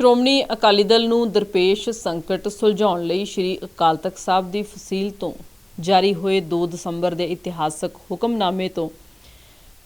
ਸ਼੍ਰੋਮਣੀ ਅਕਾਲੀ ਦਲ ਨੂੰ ਦਰਪੇਸ਼ ਸੰਕਟ ਸੁਲਝਾਉਣ ਲਈ ਸ੍ਰੀ ਅਕਾਲ ਤਖਤ ਸਾਹਿਬ ਦੀ ਫਸੀਲ ਤੋਂ ਜਾਰੀ ਹੋਏ 2 ਦਸੰਬਰ ਦੇ ਇਤਿਹਾਸਕ ਹੁਕਮਨਾਮੇ ਤੋਂ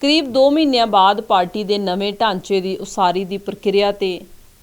ਕਰੀਬ 2 ਮਹੀਨਿਆਂ ਬਾਅਦ ਪਾਰਟੀ ਦੇ ਨਵੇਂ ਢਾਂਚੇ ਦੀ ਉਸਾਰੀ ਦੀ ਪ੍ਰਕਿਰਿਆ ਤੇ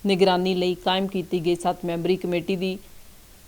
ਨਿਗਰਾਨੀ ਲਈ ਕਾਇਮ ਕੀਤੀ ਗਈ 7 ਮੈਂਬਰੀ ਕਮੇਟੀ ਦੀ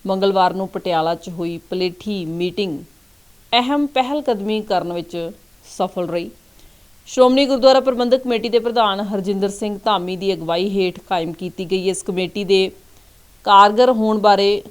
ਮੰਗਲਵਾਰ ਨੂੰ ਪਟਿਆਲਾ 'ਚ ਹੋਈ ਪਲੇਠੀ ਮੀਟਿੰਗ ਅਹਿਮ ਪਹਿਲ ਕਦਮੀ ਕਰਨ ਵਿੱਚ ਸਫਲ ਰਹੀ। ਸ਼੍ਰੋਮਣੀ ਗੁਰਦੁਆਰਾ ਪ੍ਰਬੰਧਕ ਕਮੇਟੀ ਦੇ ਪ੍ਰਧਾਨ ਹਰਜਿੰਦਰ ਸਿੰਘ ਧਾਮੀ ਦੀ ਅਗਵਾਈ ਹੇਠ ਕਾਇਮ ਕੀਤੀ ਗਈ। ਇਸ ਕਮੇਟੀ ਦੇ ਕਾਰਗਰ ਹੋਣ ਬਾਰੇ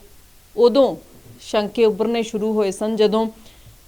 ਉਦੋਂ ਸ਼ੰਕੇ ਉੱਭਰਨੇ ਸ਼ੁਰੂ ਹੋਏ ਸਨ, ਜਦੋਂ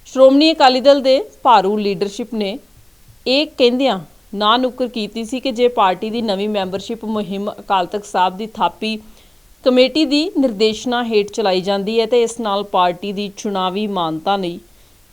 ਸ਼੍ਰੋਮਣੀ ਅਕਾਲੀ ਦਲ ਦੇ ਭਾਰੂ ਲੀਡਰਸ਼ਿਪ ਨੇ ਇਹ ਕਹਿੰਦਿਆਂ ਨਾ ਨੁੱਕਰ ਕੀਤੀ ਸੀ ਕਿ ਜੇ ਪਾਰਟੀ ਦੀ ਨਵੀਂ ਮੈਂਬਰਸ਼ਿਪ ਮੁਹਿੰਮ ਅਕਾਲ ਤਖਤ ਸਾਹਿਬ ਦੀ ਥਾਪੀ ਕਮੇਟੀ ਦੀ ਨਿਰਦੇਸ਼ਨਾ ਹੇਠ ਚਲਾਈ ਜਾਂਦੀ ਹੈ ਤੇ ਇਸ ਨਾਲ ਪਾਰਟੀ ਦੀ ਚੁਣਾਵੀ ਮਾਨਤਾ ਲਈ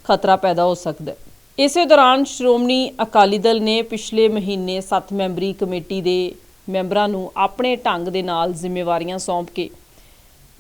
ਖਤਰਾ ਪੈਦਾ ਹੋ ਸਕਦਾ ਹੈ। ਇਸੇ ਦੌਰਾਨ ਸ਼੍ਰੋਮਣੀ ਅਕਾਲੀ ਦਲ ਨੇ ਪਿਛਲੇ ਮਹੀਨੇ 7 ਮੈਂਬਰੀ ਕਮੇਟੀ ਦੇ ਮੈਂਬਰਾਂ ਨੂੰ ਆਪਣੇ ਢੰਗ ਦੇ ਨਾਲ ਜ਼ਿੰਮੇਵਾਰੀਆਂ ਸੌਂਪ ਕੇ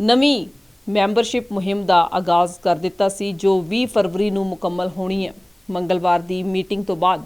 ਨਵੀਂ ਮੈਂਬਰਸ਼ਿਪ ਮੁਹਿੰਮ ਦਾ ਆਗਾਜ਼ ਕਰ ਦਿੱਤਾ ਸੀ, ਜੋ 20 ਫਰਵਰੀ ਨੂੰ ਮੁਕੰਮਲ ਹੋਣੀ ਹੈ। ਮੰਗਲਵਾਰ ਦੀ ਮੀਟਿੰਗ ਤੋਂ ਬਾਅਦ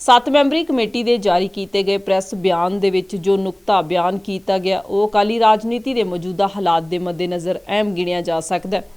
ਸੱਤ ਮੈਂਬਰੀ ਕਮੇਟੀ ਦੇ ਜਾਰੀ ਕੀਤੇ ਗਏ ਪ੍ਰੈਸ ਬਿਆਨ ਦੇ ਵਿੱਚ ਜੋ ਨੁਕਤਾ ਬਿਆਨ ਕੀਤਾ ਗਿਆ, ਉਹ ਅਕਾਲੀ ਰਾਜਨੀਤੀ ਦੇ ਮੌਜੂਦਾ ਹਾਲਾਤ ਦੇ ਮੱਦੇਨਜ਼ਰ ਅਹਿਮ ਗਿਣਿਆ ਜਾ ਸਕਦਾ ਹੈ।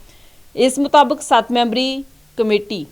ਇਸ ਮੁਤਾਬਕ ਸੱਤ ਮੈਂਬਰੀ ਕਮੇਟੀ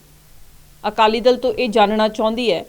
ਅਕਾਲੀ ਦਲ ਤੋਂ ਇਹ ਜਾਣਨਾ ਚਾਹੁੰਦੀ ਹੈ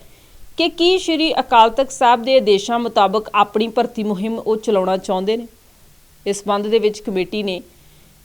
ਕਿ ਕੀ ਸ਼੍ਰੀ ਅਕਾਲ ਤਖਤ ਸਾਹਿਬ ਦੇ ਆਦੇਸ਼ਾਂ ਮੁਤਾਬਕ ਆਪਣੀ ਭਰਤੀ ਮੁਹਿੰਮ ਉਹ ਚਲਾਉਣਾ ਚਾਹੁੰਦੇ ਨੇ? ਇਸ ਸੰਬੰਧ ਦੇ ਵਿੱਚ ਕਮੇਟੀ ਨੇ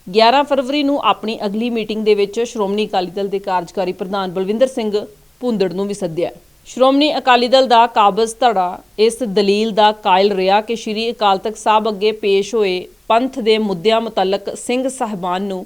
11 ਫਰਵਰੀ ਨੂੰ ਆਪਣੀ ਅਗਲੀ ਮੀਟਿੰਗ ਦੇ ਵਿੱਚ ਸ਼੍ਰੋਮਣੀ ਅਕਾਲੀ ਦਲ ਦੇ ਕਾਰਜਕਾਰੀ ਪ੍ਰਧਾਨ ਬਲਵਿੰਦਰ ਸਿੰਘ ਭੁੰਦੜ ਨੂੰ ਵੀ ਸੱਦਿਆ। ਸ਼੍ਰੋਮਣੀ ਅਕਾਲੀ ਦਲ ਦਾ ਕਾਬਜ਼ ਧੜਾ ਇਸ ਦਲੀਲ ਦਾ ਕਾਇਲ ਰਿਹਾ ਕਿ ਸ਼੍ਰੀ ਅਕਾਲ ਤਖਤ ਸਾਹਿਬ ਅੱਗੇ ਪੇਸ਼ ਹੋਏ ਪੰਥ ਦੇ ਮੁੱਦਿਆਂ ਮੁਤਲਕ ਸਿੰਘ ਸਾਹਿਬਾਨ ਨੂੰ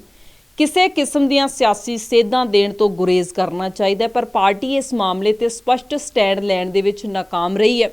ਕਿਸੇ ਕਿਸਮ ਦੀਆਂ ਸਿਆਸੀ ਸੇਧਾਂ ਦੇਣ ਤੋਂ ਗੁਰੇਜ਼ ਕਰਨਾ ਚਾਹੀਦਾ ਪਰ ਪਾਰਟੀ ਇਸ ਮਾਮਲੇ ਤੇ ਸਪਸ਼ਟ ਸਟੈਂਡ ਲੈਣ ਦੇ ਵਿੱਚ ਨਾਕਾਮ ਰਹੀ ਹੈ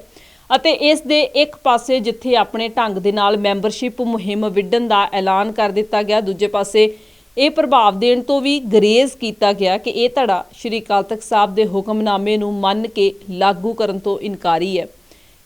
ਅਤੇ ਇਸ ਦੇ ਇੱਕ ਪਾਸੇ ਜਿੱਥੇ ਆਪਣੇ ਢੰਗ ਦੇ ਨਾਲ ਮੈਂਬਰਸ਼ਿਪ ਮੁਹਿੰਮ ਵਿੱਢਣ ਦਾ ਐਲਾਨ ਕਰ ਦਿੱਤਾ ਗਿਆ, ਦੂਜੇ ਪਾਸੇ ਇਹ ਪ੍ਰਭਾਵ ਦੇਣ ਤੋਂ ਵੀ ਗਰੇਜ਼ ਕੀਤਾ ਗਿਆ ਕਿ ਇਹ ਧੜਾ ਸ਼੍ਰੀ ਅਕਾਲ ਤਖਤ ਸਾਹਿਬ ਦੇ ਹੁਕਮਨਾਮੇ ਨੂੰ ਮੰਨ ਕੇ ਲਾਗੂ ਕਰਨ ਤੋਂ ਇਨਕਾਰੀ ਹੈ।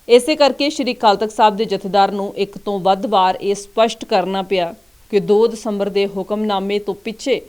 ਇਸੇ ਕਰਕੇ ਸ਼੍ਰੀ ਅਕਾਲ ਤਖਤ ਸਾਹਿਬ ਦੇ ਜਥੇਦਾਰ ਨੂੰ ਇੱਕ ਤੋਂ ਵੱਧ ਵਾਰ ਇਹ ਸਪਸ਼ਟ ਕਰਨਾ ਪਿਆ। ਕਿ 2 ਦਸੰਬਰ ਦੇ ਹੁਕਮਨਾਮੇ ਤੋਂ ਪਿੱਛੇ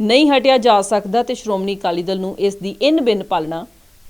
ਨਹੀਂ ਹਟਿਆ ਜਾ ਸਕਦਾ ਤੇ ਸ਼੍ਰੋਮਣੀ ਅਕਾਲੀ ਦਲ ਨੂੰ ਇਸ ਦੀ ਇਨ ਬਿਨ ਪਾਲਣਾ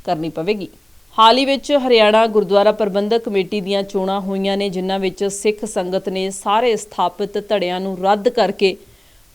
ਕਰਨੀ ਪਵੇਗੀ। ਹਾਲ ਹੀ ਵਿੱਚ ਹਰਿਆਣਾ ਗੁਰਦੁਆਰਾ ਪ੍ਰਬੰਧਕ ਕਮੇਟੀ ਦੀਆਂ ਚੋਣਾਂ ਹੋਈਆਂ ਨੇ, ਜਿਨ੍ਹਾਂ ਵਿੱਚ ਸਿੱਖ ਸੰਗਤ ਨੇ ਸਾਰੇ ਸਥਾਪਿਤ ਧੜਿਆਂ ਨੂੰ ਰੱਦ ਕਰਕੇ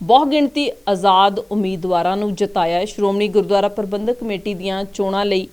ਬਹੁ ਗਿਣਤੀ ਆਜ਼ਾਦ ਉਮੀਦਵਾਰਾਂ ਨੂੰ ਜਿਤਾਇਆ ਸ਼੍ਰੋਮਣੀ ਗੁਰਦੁਆਰਾ ਪ੍ਰਬੰਧਕ ਕਮੇਟੀ ਦੀਆਂ ਚੋਣਾਂ ਲਈ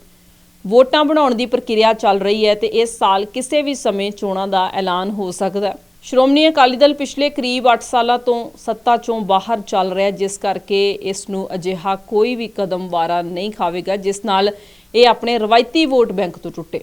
ਵੋਟਾਂ ਬਣਾਉਣ ਦੀ ਪ੍ਰਕਿਰਿਆ ਚੱਲ ਰਹੀ ਹੈ ਤੇ ਇਸ ਸਾਲ ਕਿਸੇ ਵੀ ਸਮੇਂ ਚੋਣਾਂ ਦਾ ਐਲਾਨ ਹੋ ਸਕਦਾ ਹੈ। ਸ਼੍ਰੋਮਣੀ ਅਕਾਲੀ ਦਲ ਪਿਛਲੇ ਕਰੀਬ 8 ਸਾਲਾਂ ਤੋਂ ਸੱਤਾ ਚੋਂ ਬਾਹਰ ਚੱਲ ਰਿਹਾ ਜਿਸ ਕਰਕੇ ਇਸ ਨੂੰ ਅਜਿਹਾ ਕੋਈ ਵੀ ਕਦਮ ਵਾਰਾ ਨਹੀਂ ਖਾਵੇਗਾ, ਜਿਸ ਨਾਲ ਇਹ ਆਪਣੇ ਰਵਾਇਤੀ ਵੋਟ ਬੈਂਕ ਤੋਂ ਟੁੱਟੇ।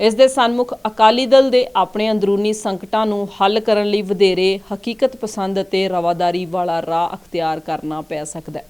ਇਸ ਦੇ ਸਨਮੁਖ ਅਕਾਲੀ ਦਲ ਦੇ ਆਪਣੇ ਅੰਦਰੂਨੀ ਸੰਕਟਾਂ ਨੂੰ ਹੱਲ ਕਰਨ ਲਈ ਵਧੇਰੇ ਹਕੀਕਤ ਪਸੰਦ ਅਤੇ ਰਵਾਦਾਰੀ ਵਾਲਾ ਰਾਹ ਅਖਤਿਆਰ ਕਰਨਾ ਪੈ ਸਕਦਾ ਹੈ।